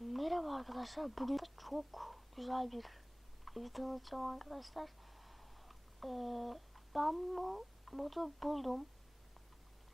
Merhaba arkadaşlar. Bugün çok güzel bir evi tanıtacağım arkadaşlar. Ee, ben bu modu buldum.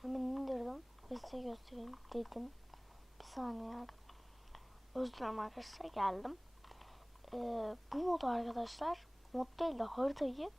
Hemen indirdim ve size göstereyim dedim. Bir saniye. Özür dilerim arkadaşlar geldim. Ee, bu modu arkadaşlar mod değil de haritayı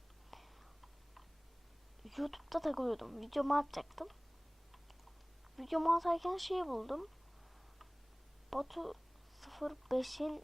YouTube'da takılıyordum. Videomu atacaktım. Videomu atarken şeyi buldum. Batu 05'in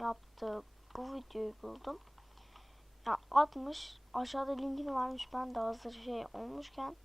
yaptığı bu videoyu buldum. Ya 60 aşağıda linkini varmış ben de hazır şey olmuşken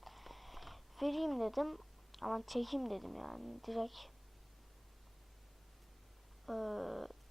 vereyim dedim ama çekeyim dedim yani direkt ee,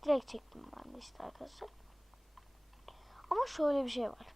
direkt çektim ben de işte arkadaşlar. Ama şöyle bir şey var.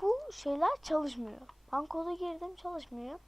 Bu şeyler çalışmıyor. Ben kodu girdim çalışmıyor.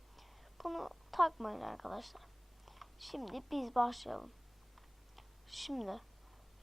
Bunu takmayın arkadaşlar. Şimdi biz başlayalım. Şimdi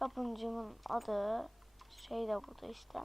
yapımcımın adı şey de burada işte.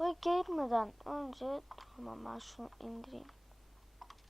Ve girmeden önce tamam ben şunu indireyim.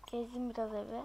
Gezdim biraz evi.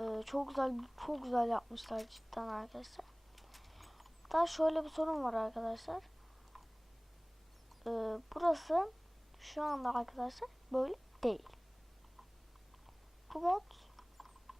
Ee, çok güzel çok güzel yapmışlar cidden arkadaşlar. Daha şöyle bir sorun var arkadaşlar. Ee, burası şu anda arkadaşlar böyle değil. Bu mod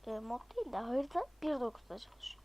e, mod değil de harita 1.9'da çalışıyor.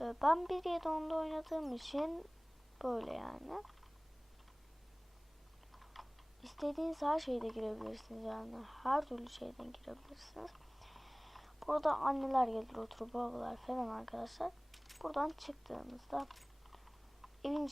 E, ben 1.7.10'da oynadığım için böyle yani. İstediğiniz her şeyde girebilirsiniz yani. Her türlü şeyden girebilirsiniz. Burada anneler gelir oturup babalar falan arkadaşlar. Buradan çıktığımızda evin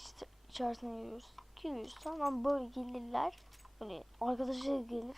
içerisine giriyoruz. Giriyoruz tamam böyle gelirler. Böyle arkadaşlar gelir.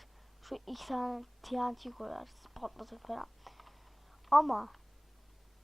Şu iki tane TNT koyar. Patlatır falan. Ama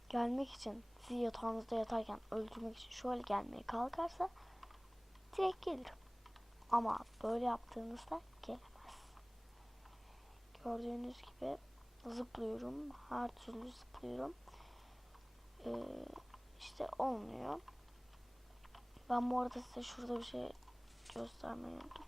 gelmek için sizi yatağınızda yatarken öldürmek için şöyle gelmeye kalkarsa direkt gelir. Ama böyle yaptığınızda gelemez. Gördüğünüz gibi zıplıyorum. Her türlü zıplıyorum. Ee, işte olmuyor. Ben bu arada size şurada bir şey göstermeyi unuttum.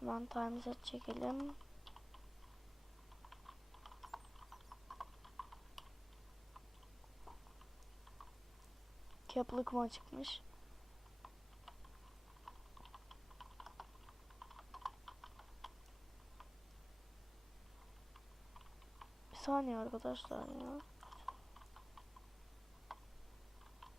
Hemen timeset çekelim. Keplik mı çıkmış? Bir saniye arkadaşlar ya.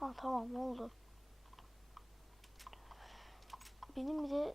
Ha tamam oldu. Benim bir de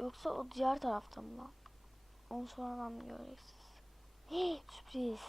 yoksa o diğer tarafta mı lan? Onu sonradan mı göreceksiniz? Hii, sürpriz.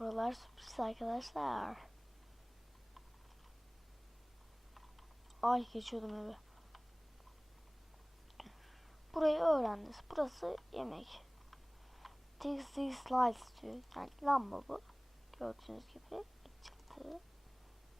Buralar sürpriz arkadaşlar. Ay geçiyordum eve. Burayı öğrendiniz. Burası yemek. TXT slice diyor. Yani lamba bu. Gördüğünüz gibi çıktı.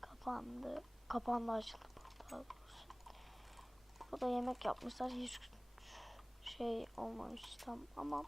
Kapandı. Kapandı açıldı burada. Burada yemek yapmışlar. Hiç şey olmamış tam ama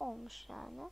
olmuş yani.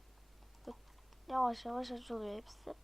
Yavaş yavaş açılıyor hepsi.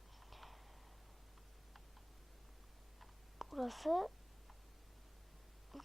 Burası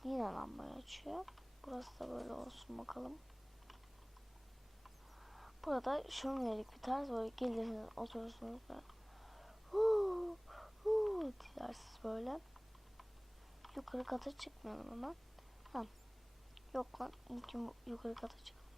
yine lambayı açıyor. Burası da böyle olsun bakalım. Burada şöminelik bir tarz böyle gelirsiniz oturursunuz böyle. Huu, huu dersiniz böyle. Yukarı kata çıkmayalım hemen. Ha. Yok lan ilk yukarı kata çıkalım.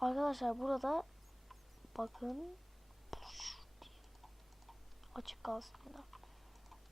Arkadaşlar burada bakın açık kalsın da.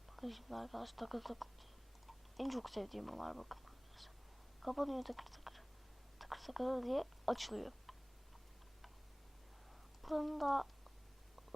Bakın şimdi arkadaşlar takır takır en çok sevdiğim olar bakın arkadaşlar. Kapanıyor takır takır. Takır takır diye açılıyor. Buranın da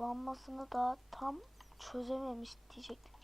lambasını da tam çözememiş diyecektim.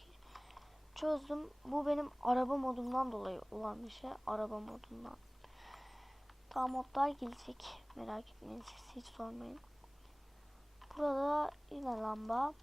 Çözdüm. Bu benim araba modumdan dolayı olan bir şey. Araba modundan. Daha modlar gelecek. Merak etmeyin siz hiç sormayın. Burada yine lamba.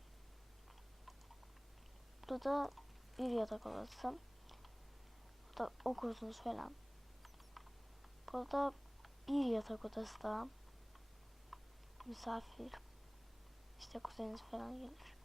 Burada bir yatak odası. Burada okursunuz falan. Burada bir yatak odası daha. Misafir. İşte kuzeniniz falan gelir.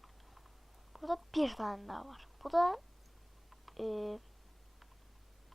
Burada bir tane daha var. Bu da e,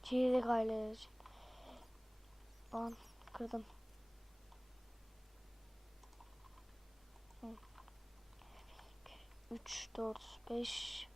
Çeyrek aileler için. Lan kırdım. Üç, dört, beş,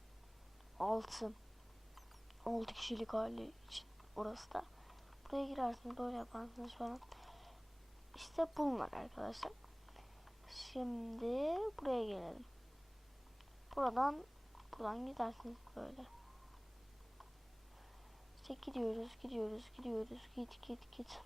altı. Altı kişilik aile için orası da. Buraya girersiniz böyle yaparsınız falan. İşte bunlar arkadaşlar. Şimdi buraya gelelim. Buradan buradan gidersiniz böyle. İşte gidiyoruz, gidiyoruz, gidiyoruz. Git, git, git.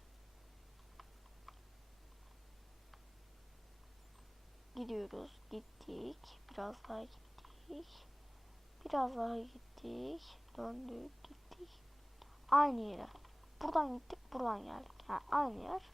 Gidiyoruz, gittik. Biraz daha gittik. Biraz daha gittik. Döndük, gittik. Aynı yere. Buradan gittik, buradan geldik. Ha, aynı yer.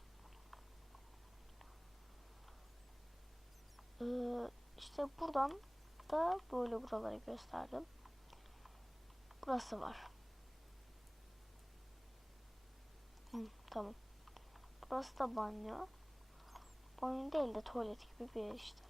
Ee, işte buradan da böyle buraları gösterdim. Burası var. Tamam. Burası da banyo. Banyo değil de tuvalet gibi bir yer işte.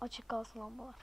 Açık kalsın lambalar.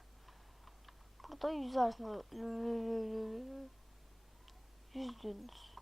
Burada yüzersin. Yüzdünüz.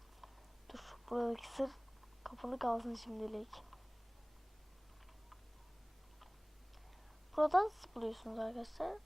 Dur. Buradaki sır kapalı kalsın şimdilik. Burada zıplıyorsunuz arkadaşlar.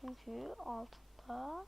Çünkü altında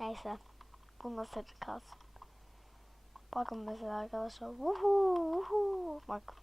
Neyse. Bununla sırrı kalsın. Bakın mesela arkadaşlar. Vuhu vuhu. Bak.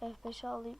F5'i alayım.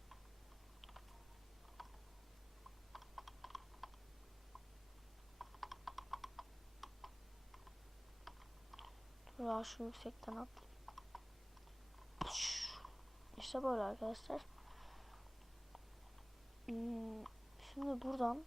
Dur ya şu yüksekten atlayayım. İşte böyle arkadaşlar. Hmm, Şimdi buradan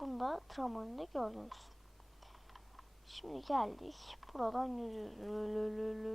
bunu da trambolinde gördünüz. Şimdi geldik. Buradan yüzüyoruz.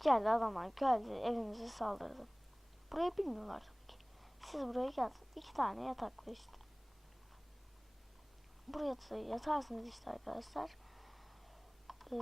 Geldi adamlar geldi evinizi saldırdı. Burayı bilmiyorlar tabii ki. Siz buraya geldiniz. iki tane yataklı işte. Buraya yatarsınız işte arkadaşlar. Ee,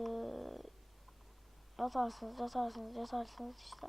yatarsınız yatarsınız yatarsınız işte.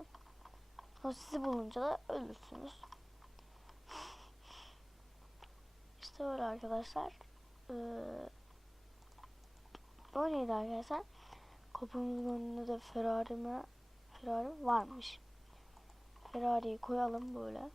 O sizi bulunca da ölürsünüz. işte öyle arkadaşlar. Ee, böyleydi arkadaşlar. Kapımızın önünde de Ferrari'me Ferrari varmış. Ferrari'yi koyalım böyle.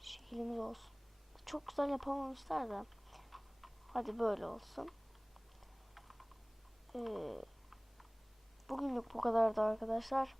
Şekilimiz olsun. Çok güzel yapamamışlar da. Hadi böyle olsun. Ee, bugünlük bu kadardı arkadaşlar.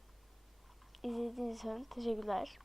İzlediğiniz için teşekkürler.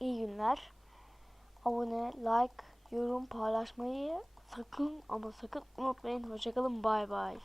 İyi günler. Abone, like, yorum, paylaşmayı sakın ama sakın unutmayın. Hoşçakalın. Bay bay.